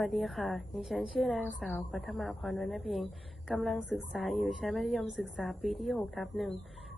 วัสดีค่ะ ดิฉันชื่อนางสาวปัทมาพรวรรณเพลงกำลังศึกษาอยู่ชั้นมัธยมศึกษาปีที่6ทับหนึ่ง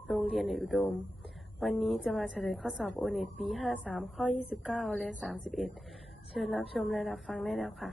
โรงเรียนเดชอุดม วันนี้จะมาเฉลยข้อสอบโอเน็ตปี 53 ข้อ 29 และ 31 เชิญรับชมและรับฟังได้แล้วค่ะ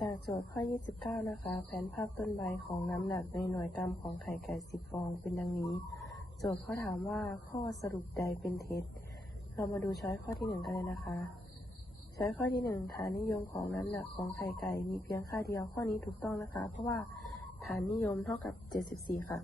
จากโจทย์ข้อ 29 นะคะ แผนภาพต้นใบของน้ำหนักในหน่วยกรัมของไข่ไก่10ฟองเป็นดังนี้ โจทย์เขาถามว่าข้อสรุปใดเป็นเท็จ เรามาดูช้อยข้อที่ 1 กันเลยนะคะ ช้ข้อที่ 1 ฐานนิยมของน้ำหนักของไข่ไก่มีเพียงค่าเดียวข้อนี้ถูกต้องนะคะ เพราะว่าฐานนิยมเท่ากับ 74 ค่ะ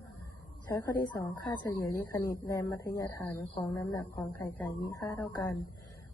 ใช้ข้อที่ 2 ค่าเฉลี่ยเลขคณิตและมัธยฐานของน้ำหนักของไข่ไก่มีค่าเท่ากัน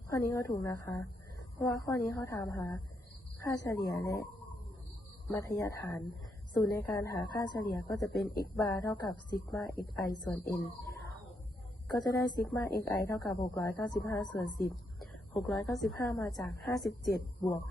ข้อนี้ก็ถูกนะคะ เพราะว่าข้อนี้เขาถามหา ค่าเฉลี่ยและมัธยฐาน สูตรในการหาค่าเฉลี่ยก็จะเป็น x bar เท่ากับซิกมา xi ส่วน n ก็จะได้ซิกมา xi เท่ากับ 695 ส่วน 10 695 มาจาก 57 บวก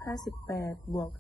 58 บวก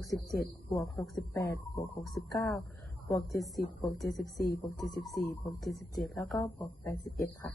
67 บวก 68 บวก 69 บวก 70 บวก 74 บวก 74 บวก 77 แล้วก็บวก 81 ค่ะ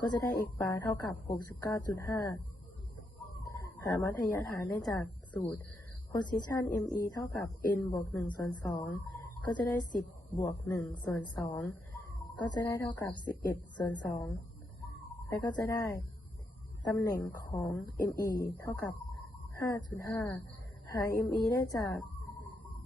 ก็จะได้ x bar เท่ากับ 69.5 หามัธยฐานได้จากสูตร position me เท่ากับ n บวก 1 ส่วน 2 ก็จะได้ 10 บวก 1 ส่วน 2 ก็จะได้เท่ากับ 11 ส่วน 2 และก็จะได้ ตำแหน่งของ ME เท่ากับ 5.5 หา ME ได้จาก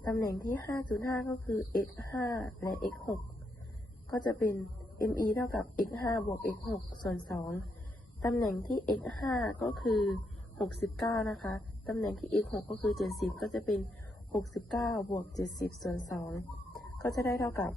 ตำแหน่งที่ 5.5 ก็คือ x 5และ x 6ก็จะเป็น ME เท่ากับ x 5บวก x 6ส่วน 2 ตำแหน่งที่ x 5ก็คือ 69 นะคะ ตำแหน่งที่ x 6ก็คือ 70 ก็จะเป็น 69 บวก 70 ส่วน 2 ก็จะได้เท่ากับ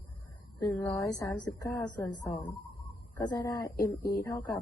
139 ส่วน 2 ก็จะได้ ME เท่ากับ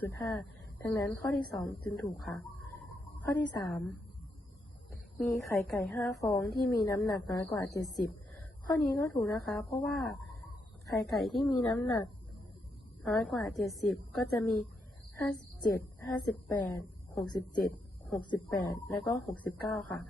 69.5 ดังนั้นข้อที่ 2 จึงถูกค่ะ ข้อที่ 3 มีไข่ไก่ 5 ฟองที่มีน้ำหนักน้อยกว่า 70 ข้อนี้ก็ถูกนะคะ เพราะว่าไข่ไก่ที่มีน้ำหนักน้อยกว่า 70 ก็จะมี 57 58 67 68 และก็ 69 ค่ะ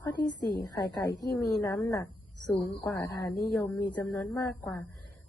ข้อที่ 4 ไข่ไก่ที่มีน้ำหนักสูงกว่าฐานนิยมมีจำนวนมากกว่า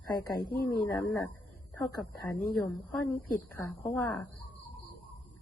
ไข่ไก่ที่มีน้ำหนัก เท่ากับฐานนิยม ข้อนี้ผิดค่ะ เพราะว่า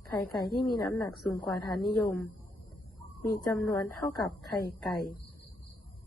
ไข่ไก่ที่มีน้ำหนักสูงกว่าฐานนิยม มีจำนวนเท่ากับไข่ไก่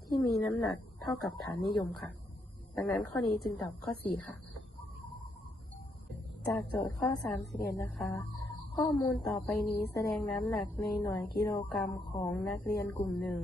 ที่มีน้ำหนักเท่ากับฐานนิยมค่ะ ดังนั้นข้อนี้จึงตอบข้อ 4 ค่ะ จากโจทย์ข้อ31นะคะ ข้อมูลต่อไปนี้แสดงน้ำหนักในหน่วยกิโลกรัมของนักเรียนกลุ่มหนึ่ง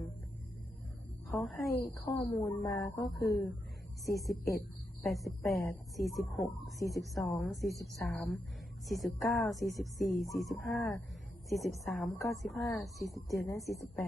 เขาให้ข้อมูลมาก็คือ 41 88 46 42 43 49 44 45 43 95 47และ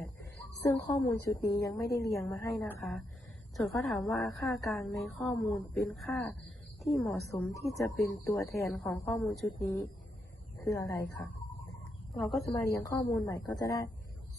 48ซึ่งข้อมูลชุดนี้ยังไม่ได้เรียงมาให้นะคะโจทย์เขาถามว่าค่ากลางในข้อมูลเป็นค่าที่เหมาะสมที่จะเป็นตัวแทนของข้อมูลชุดนี้ คืออะไรค่ะ เราก็จะมาเรียงข้อมูลใหม่ก็จะได้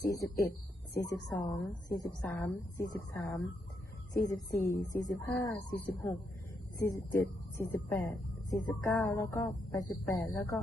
41 42 43 43 44 45 46 47 48 49แล้วก็88แล้วก็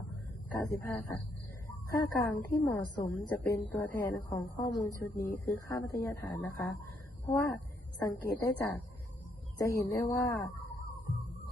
95ค่ะ ค่ากลางที่เหมาะสมจะเป็นตัวแทนของข้อมูลชุดนี้คือค่ามัธยฐานนะคะ เพราะว่าสังเกตได้จากจะเห็นได้ว่า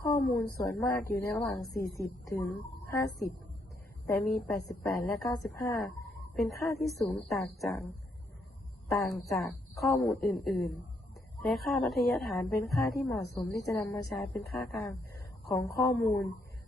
ข้อมูลส่วนมากอยู่ในระหว่าง 40 ถึง 50 แต่มี 88 และ 95 เป็นค่าที่สูงต่างจากต่างจากข้อมูลอื่น ๆ และค่ามัธยฐานเป็นค่าที่เหมาะสมที่จะนำมาใช้เป็นค่ากลางของข้อมูล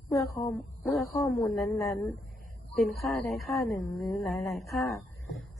เมื่อข้อเมื่อข้อมูลนั้นๆ เป็นค่าใดค่าหนึ่งหรือหลายๆค่า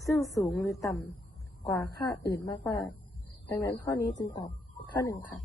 ซึ่งสูงหรือต่ำกว่าค่าอื่นมากๆดังนั้นข้อนี้จึงตอบข้อหนึ่งค่ะ